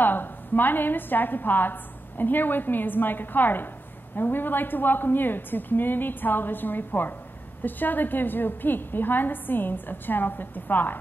Hello, my name is Jackie Potts, and here with me is Mike Accardi, and we would like to welcome you to Community Television Report, the show that gives you a peek behind the scenes of Channel 55.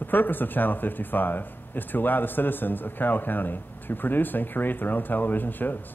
The purpose of Channel 55 is to allow the citizens of Carroll County to produce and create their own television shows.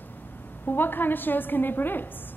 Well, what kind of shows can they produce?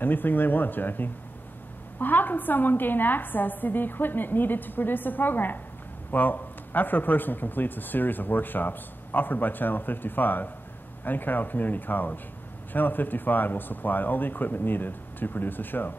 Anything they want, Jackie. Well, how can someone gain access to the equipment needed to produce a program? Well, after a person completes a series of workshops offered by Channel 55 and Carroll Community College, Channel 55 will supply all the equipment needed to produce a show.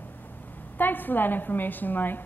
Thanks for that information, Mike.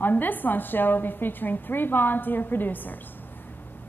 On this month's show, we'll be featuring three volunteer producers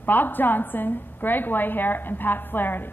Bob Johnson, Greg Whitehair, and Pat Flaherty.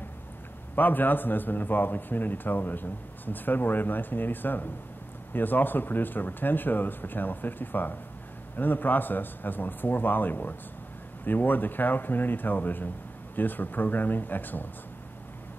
Bob Johnson has been involved in community television since February of 1987. He has also produced over 10 shows for Channel 55, and in the process has won four Volley Awards, the award that Carroll Community Television gives for programming excellence.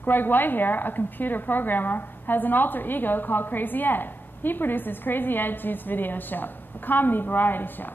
Greg Whitehair, a computer programmer, has an alter ego called Crazy Ed. He produces Crazy Ed Juice Video Show, a comedy variety show.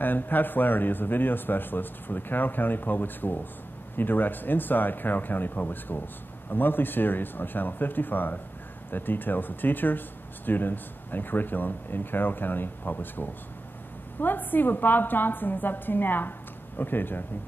And Pat Flaherty is a video specialist for the Carroll County Public Schools. He directs Inside Carroll County Public Schools, a monthly series on Channel 55 that details the teachers, students, and curriculum in Carroll County Public Schools. Let's see what Bob Johnson is up to now. Okay, Jackie.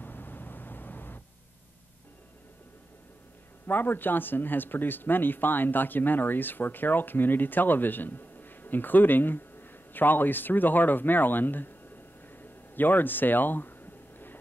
Robert Johnson has produced many fine documentaries for Carroll Community Television, including Trolleys Through the Heart of Maryland, Yard Sale,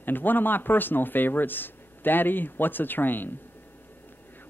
and one of my personal favorites, Daddy, What's a Train?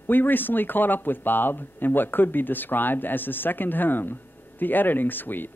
We recently caught up with Bob in what could be described as his second home, the editing suite,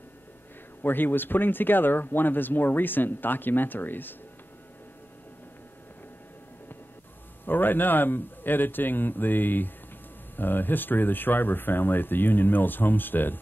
where he was putting together one of his more recent documentaries. Well, right now I'm editing the uh, history of the Shriver family at the Union Mills homestead,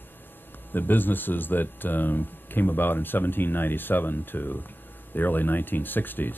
the businesses that um, came about in 1797 to the early 1960s.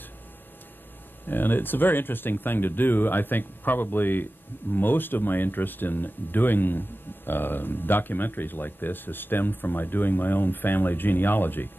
And it's a very interesting thing to do. I think probably most of my interest in doing uh, documentaries like this has stemmed from my doing my own family genealogy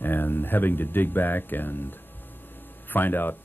and having to dig back and find out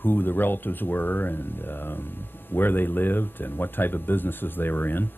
who the relatives were and um, where they lived and what type of businesses they were in.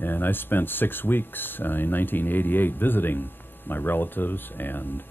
And I spent six weeks uh, in 1988 visiting my relatives and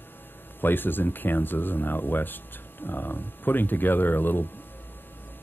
places in Kansas and out west, uh, putting together a little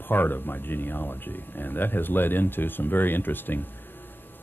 part of my genealogy. And that has led into some very interesting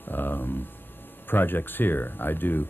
um, projects here. I do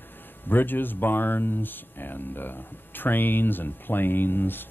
bridges, barns, and uh, trains and planes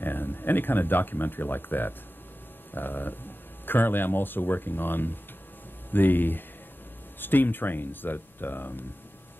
and any kind of documentary like that. Uh, currently, I'm also working on the steam trains that um,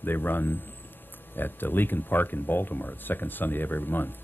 they run at uh, Leakin Park in Baltimore, the second Sunday of every month.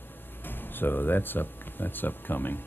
So that's up. That's upcoming.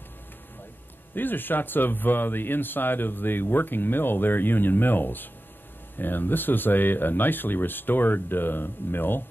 These are shots of uh, the inside of the working mill there at Union Mills, and this is a, a nicely restored uh, mill.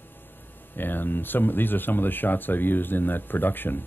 And some these are some of the shots I've used in that production.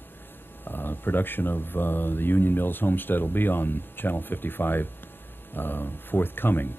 Uh, production of uh, the Union Mills Homestead will be on Channel 55 uh, forthcoming.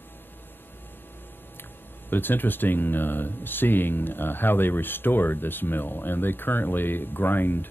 But it's interesting uh, seeing uh, how they restored this mill, and they currently grind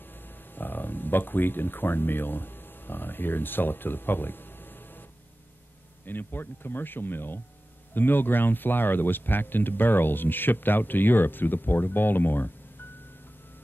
um, buckwheat and cornmeal uh, here and sell it to the public. An important commercial mill, the mill ground flour that was packed into barrels and shipped out to Europe through the port of Baltimore.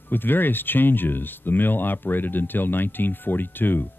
With various changes, the mill operated until 1942.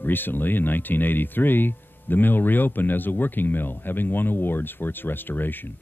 Recently, in 1983, the mill reopened as a working mill, having won awards for its restoration.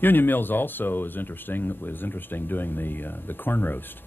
Union Mills also is interesting. Was interesting doing the uh, the corn roast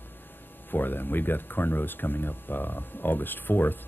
for them. We've got corn roast coming up uh, August fourth,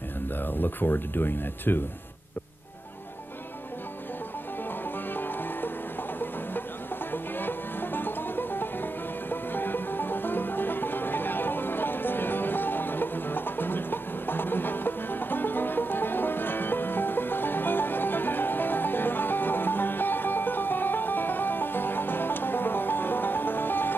and uh, look forward to doing that too.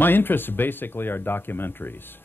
My interests basically are documentaries.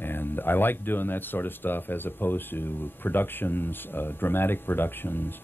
And I like doing that sort of stuff as opposed to productions, uh, dramatic productions,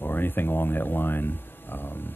or anything along that line. Um,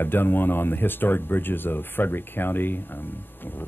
I've done one on the historic bridges of Frederick County. I'm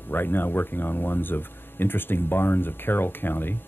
right now working on ones of interesting barns of Carroll County,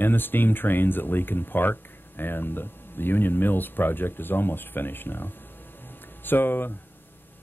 and the steam trains at Leakin Park, and the Union Mills project is almost finished now. So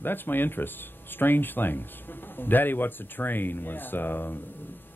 that's my interest. Strange things. Daddy, What's a Train was uh,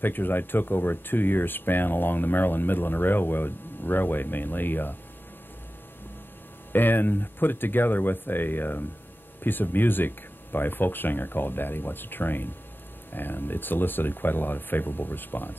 pictures I took over a two-year span along the Maryland Midland Railroad, Railway mainly, uh, and put it together with a um, piece of music by a folk singer called Daddy What's a Train, and it's elicited quite a lot of favorable response.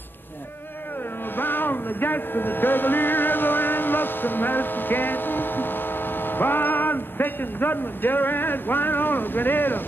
Bound the Jackson, the Turkey River, and Luxon, Madison, Kansas. Texas, Sutton, Delaware, wine on a Grenada.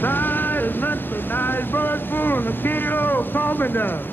Side is nothing but nice bird full old coffin dove.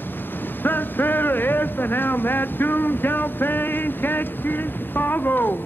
Sunset, Effingham, Mattoon, Champaign, City, Chicago.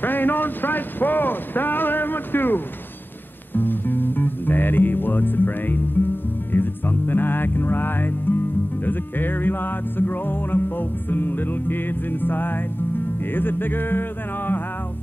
Train on track four, Salem two. Daddy, what's a train? Is it something I can ride? Does it carry lots of grown-up folks and little kids inside? Is it bigger than our house?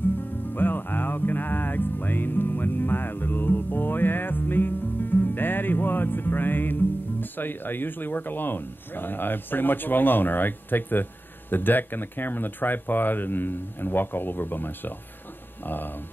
Well, how can I explain when my little boy asked me, Daddy, what's a train? I, I usually work alone. I, I'm pretty much of a loner. I take the, the deck and the camera and the tripod and, and walk all over by myself. Um,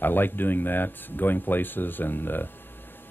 I like doing that, going places and uh,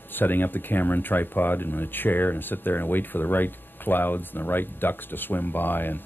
setting up the camera and tripod in a chair and sit there and wait for the right clouds and the right ducks to swim by and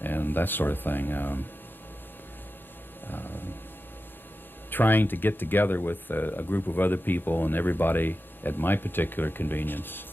and that sort of thing. Um, uh, trying to get together with a, a group of other people and everybody at my particular convenience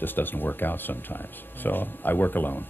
just doesn't work out sometimes. So I work alone.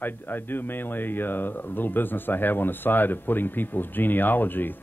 I, I do mainly uh, a little business I have on the side of putting people's genealogy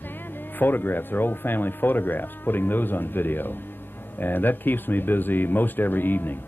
photographs, their old family photographs, putting those on video. And that keeps me busy most every evening.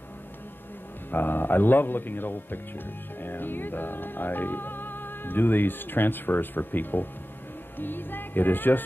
Uh, I love looking at old pictures, and uh, I do these transfers for people. It is just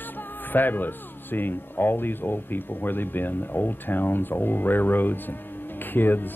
fabulous seeing all these old people where they've been, old towns, old railroads, and kids.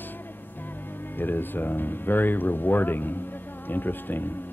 It is uh, very rewarding, interesting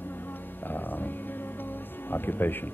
uh, occupation.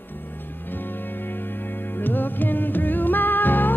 Looking through my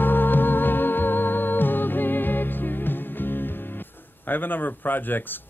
old pictures. I have a number of projects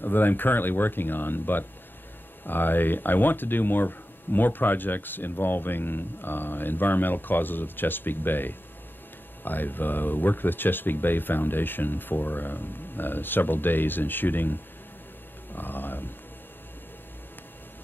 that I'm currently working on, but I I want to do more more projects involving uh, environmental causes of Chesapeake Bay. I've uh, worked with Chesapeake Bay Foundation for um, uh, several days in shooting uh,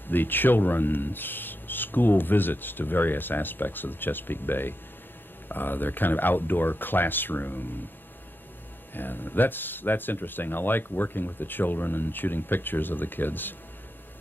the children's school visits to various aspects of the Chesapeake Bay. Uh, their kind of outdoor classroom and that's that's interesting. I like working with the children and shooting pictures of the kids.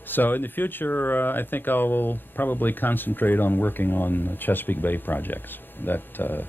So in the future, uh, I think I will probably concentrate on working on Chesapeake Bay projects. That uh,